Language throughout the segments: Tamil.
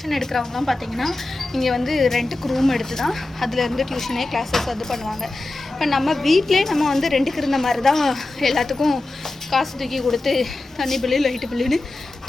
டியூஷன் எடுக்கிறவங்களாம் பார்த்தீங்கன்னா இங்கே வந்து ரெண்ட்டுக்கு ரூம் எடுத்து தான் அதுலேருந்து டியூஷனே கிளாஸஸ் வந்து பண்ணுவாங்க. இப்போ நம்ம வீட்டிலே நம்ம வந்து ரெண்டுக்கு இருந்த மாதிரி தான் எல்லாத்துக்கும் காசு தூக்கி கொடுத்து தண்ணி பில்லு லைட்டு பில்லுன்னு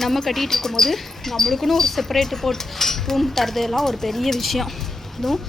நம்ம கட்டிகிட்டு இருக்கும்போது நம்மளுக்குன்னு ஒரு செப்பரேட் போட் ரூம் தரதெல்லாம் ஒரு பெரிய விஷயம். அதுவும்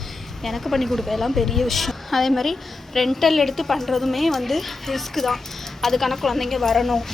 எனக்கு பண்ணி கொடுக்கறதெல்லாம் பெரிய விஷயம். அதே மாதிரி ரெண்டல் எடுத்து பண்ணுறதுமே வந்து ரிஸ்க்கு தான். அதுக்கான குழந்தைங்க வரணும்.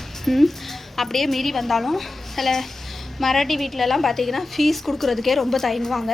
அப்படியே மீறி வந்தாலும் சில மராட்டி வீட்டிலலாம் பார்த்தீங்கன்னா ஃபீஸ் கொடுக்குறதுக்கே ரொம்ப தயங்குவாங்க.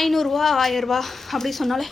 ஐநூறுரூவா ஆயரூவா அப்படி சொன்னாலே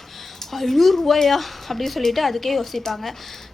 ஐநூறுரூவாயா அப்படின்னு சொல்லிட்டு அதுக்கே யோசிப்பாங்க.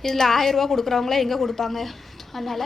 இதில் ஆயரூவா கொடுக்குறவங்கள எங்கே கொடுப்பாங்க? அதனால்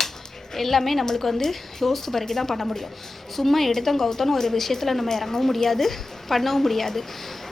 எல்லாமே நம்மளுக்கு வந்து யோசித்து பிறகு தான் பண்ண முடியும். சும்மா எடுத்தோம் கவுத்தோன்னு ஒரு விஷயத்தில் நம்ம இறங்கவும் முடியாது பண்ணவும் முடியாது.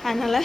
அதனால்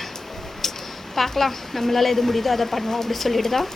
பார்க்கலாம் நம்மளால் எது முடியுதோ அதை பண்ணுவோம் அப்படி சொல்லிட்டு தான்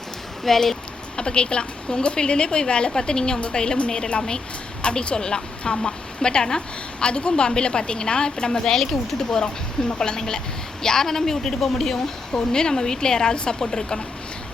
வேலையில் அப்போ கேட்கலாம். உங்கள் ஃபீல்டுலேயே போய் வேலை பார்த்து நீங்கள் உங்கள் கையில் முன்னேறலாமே அப்படி சொல்லலாம். ஆமாம் பட் ஆனால் அதுக்கும் பாம்பேயில் பார்த்தீங்கன்னா இப்போ நம்ம வேலைக்கு விட்டுட்டு போகிறோம் நம்ம குழந்தைங்கள. யாரை நம்பி விட்டுட்டு போக முடியும்? ஒன்று நம்ம வீட்டில் யாராவது சப்போர்ட் இருக்கணும்.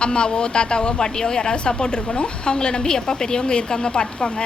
அம்மாவோ தாத்தாவோ பாட்டியோ யாராவது சப்போர்ட் இருக்கணும். அவங்கள நம்பி எப்போ பெரியவங்க இருக்காங்க பார்த்துப்பாங்க.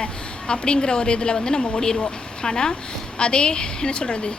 அப்படிங்கிற ஒரு இதில் வந்து நம்ம ஓடிடுவோம். ஆனால் அதே என்ன சொல்கிறது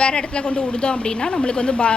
வேறு இடத்துல கொண்டு விடுதோம் அப்படின்னா நம்மளுக்கு வந்து பா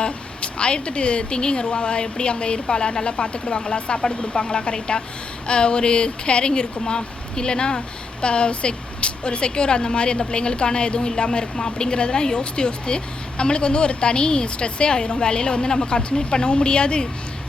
ஆயிரத்தெட்டு திங்கிங் வரும் எப்படி அங்கே இருப்பாளா? நல்லா பார்த்துக்கிடுவாங்களா சாப்பாடு கொடுப்பாங்களா? கரெக்டாக ஒரு கேரிங் இருக்குமா? இல்லைன்னா இப்போ செக் ஒரு செக்யூர் அந்த மாதிரி அந்த பிள்ளைங்களுக்கான எதுவும் இல்லாமல் இருக்குமா? அப்படிங்கிறதெல்லாம் யோசித்து யோசித்து நம்மளுக்கு வந்து ஒரு தனி ஸ்ட்ரெஸ்ஸே ஆயிரும். வேலையில் வந்து நம்ம கான்சன்ட்ரேட் பண்ணவும் முடியாது.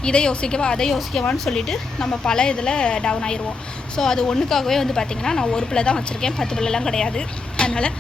இதை யோசிக்கவா அதை யோசிக்கவான்னு சொல்லிட்டு நம்ம பல இதில் டவுன் ஆயிடுவோம் ஸோ அது ஒன்றுக்காகவே வந்து பார்த்திங்கன்னா நான் ஒரு பிள்ளை தான் வச்சுருக்கேன். பத்து பிள்ளைலாம் கிடையாது. அதனால்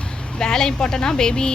வேலை இம்பார்ட்டனா பேபி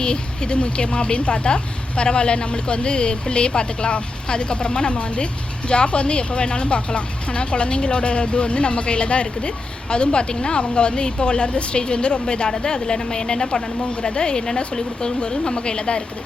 இது முக்கியமாக அப்படின்னு பார்த்தா பரவாயில்ல நம்மளுக்கு வந்து பிள்ளையே பார்த்துக்கலாம். அதுக்கப்புறமா நம்ம வந்து ஜாப் வந்து எப்போ வேணாலும் பார்க்கலாம். ஆனால் குழந்தைங்களோட இது வந்து நம்ம கையில் தான் இருக்குது. அதுவும் பார்த்திங்கன்னா அவங்க வந்து இப்போ வளர்ற ஸ்டேஜ் வந்து ரொம்ப இதானது. அதில் நம்ம என்னென்ன பண்ணணுமோங்கிறத என்னென்ன சொல்லிக் கொடுக்கணுங்கிறது நம்ம கையில் தான் இருக்குது.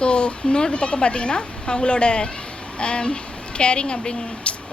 ஸோ இன்னொரு பக்கம் பார்த்திங்கன்னா அவங்களோட கேரிங் அப்படிங்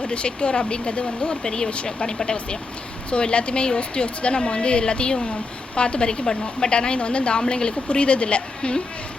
ஒரு செக்யூர் அப்படிங்கிறது வந்து ஒரு பெரிய விஷயம் தனிப்பட்ட விஷயம். ஸோ எல்லாத்தையுமே யோசித்து யோசித்து தான் நம்ம வந்து எல்லாத்தையும் பார்த்து வரைக்கும் பண்ணுவோம் பட் ஆனால் இது வந்து இந்த ஆம்பளைங்களுக்கு புரியுறதில்லை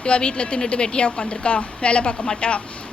இவள் வீட்டில் தின்னுட்டு வெட்டியாக உட்காந்துருக்கா? வேலை பார்க்க மாட்டா?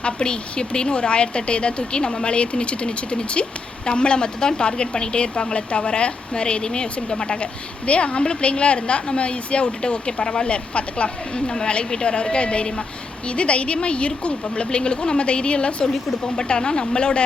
அப்படி இப்படின்னு ஒரு ஆயிரத்தெட்டு இதை தூக்கி நம்ம மேலேயே திணிச்சு திணிச்சு திணிச்சு நம்மளை மட்டும் தான் டார்கெட் பண்ணிகிட்டே இருப்பாங்களே தவிர வேறு எதையுமே யோசிக்க மாட்டாங்க. இதே ஆம்பளை பிள்ளைங்களா இருந்தால் நம்ம ஈஸியாக விட்டுட்டு ஓகே பரவாயில்ல பார்த்துக்கலாம். நம்ம வேலைக்கு போயிட்டு வர வரைக்கும் அது தைரியமாக இது தைரியமாக இருக்கும். பொம்பளை பிள்ளைங்களுக்கும் நம்ம தைரியம்லாம் சொல்லி கொடுப்போம். பட் ஆனால் நம்மளோட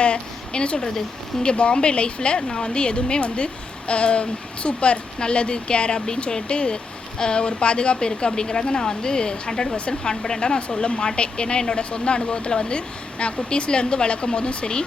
என்ன சொல்கிறது இங்கே பாம்பே லைஃப்பில் நான் வந்து எதுவுமே வந்து சூப்பர் நல்லது கேர் அப்படின்னு சொல்லிட்டு ஒரு பாதுகாப்பு இருக்குது அப்படிங்கிறாங்க நான் வந்து ஹண்ட்ரட் பர்சன்ட் கான்ஃபிடெண்ட்டாக நான் சொல்ல மாட்டேன். ஏன்னா என்னோடய சொந்த அனுபவத்தில் வந்து நான் குட்டீஸ்லேருந்து வளர்க்கும் போதும் சரி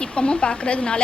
இப்போவும் பார்க்குறதுனால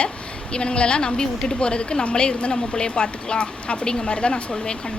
இவனுங்களெல்லாம் நம்பி விட்டுட்டு போகிறதுக்கு நம்மளே இருந்து நம்ம பிள்ளைய பார்த்துக்கலாம் அப்படிங்கிற மாதிரி தான் நான் சொல்வேன். கண்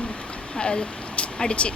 அடித்து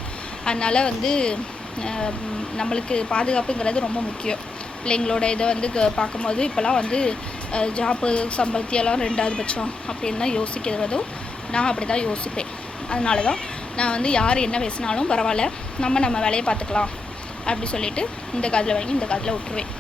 அதனால் வந்து நம்மளுக்கு பாதுகாப்புங்கிறது ரொம்ப முக்கியம். பிள்ளைங்களோட இதை வந்து க- பார்க்கும்போது இப்போலாம் வந்து ஜாப்பு சம்பளத்தியெல்லாம் ரெண்டாவது பட்சம் அப்படின்னு தான் யோசிக்கிறதும் நான் அப்படி தான் யோசிப்பேன். அதனால தான் நான் வந்து யார் என்ன பேசினாலும் பரவாயில்ல நம்ம நம்ம வேலையை பார்த்துக்கலாம் அப்படி சொல்லிட்டு இந்த காதில் வாங்கி இந்த காதில் விட்டுருவேன்.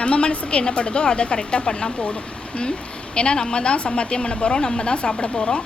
நம்ம மனசுக்கு என்ன படுதோ அதை கரெக்டாக பண்ணால் போதும். ஏன்னா நம்ம தான் சம்பாத்தியம் பண்ண போகிறோம் நம்ம தான் சாப்பிட போகிறோம்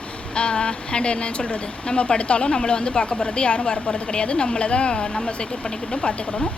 அண்ட் என்ன சொல்கிறது நம்ம படுத்தாலும் நம்மளை வந்து பார்க்க போகிறது யாரும் வர போகிறது கிடையாது. நம்மளை தான் நம்ம செக்யூர் பண்ணிக்கிட்டும் பார்த்துக்கிடணும்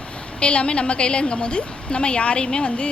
எல்லாமே நம்ம கையில் போது நம்ம யாரையுமே வந்து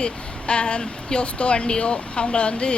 யோசித்தோ அண்டியோ அவங்கள வந்து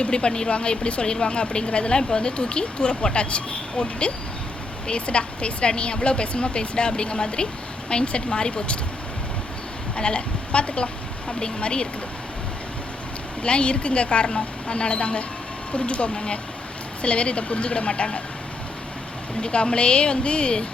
இப்படி பண்ணிடுவாங்க இப்படி சொல்லிடுவாங்க அப்படிங்கிறதெல்லாம் இப்போ வந்து தூக்கி தூர போட்டாச்சு. போட்டுட்டு பேசுடா பேசுடா நீ எவ்வளோ பேசணுமோ பேசுடா அப்படிங்கிற மாதிரி மைண்ட் செட் மாறி போச்சுது. அதனால் பார்த்துக்கலாம் அப்படிங்கிற மாதிரி இருக்குது. இதெல்லாம் இருக்குங்க காரணம். அதனால தாங்க புரிஞ்சுக்கோங்க சில பேர் இதை புரிஞ்சுக்கிட மாட்டாங்க. புரிஞ்சுக்காமலே வந்து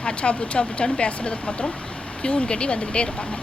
அச்சா புச்சா புச்சான்னு பேசுகிறதுக்கு மாத்திரம் க்யூன்னு கட்டி வந்துக்கிட்டே இருப்பாங்க.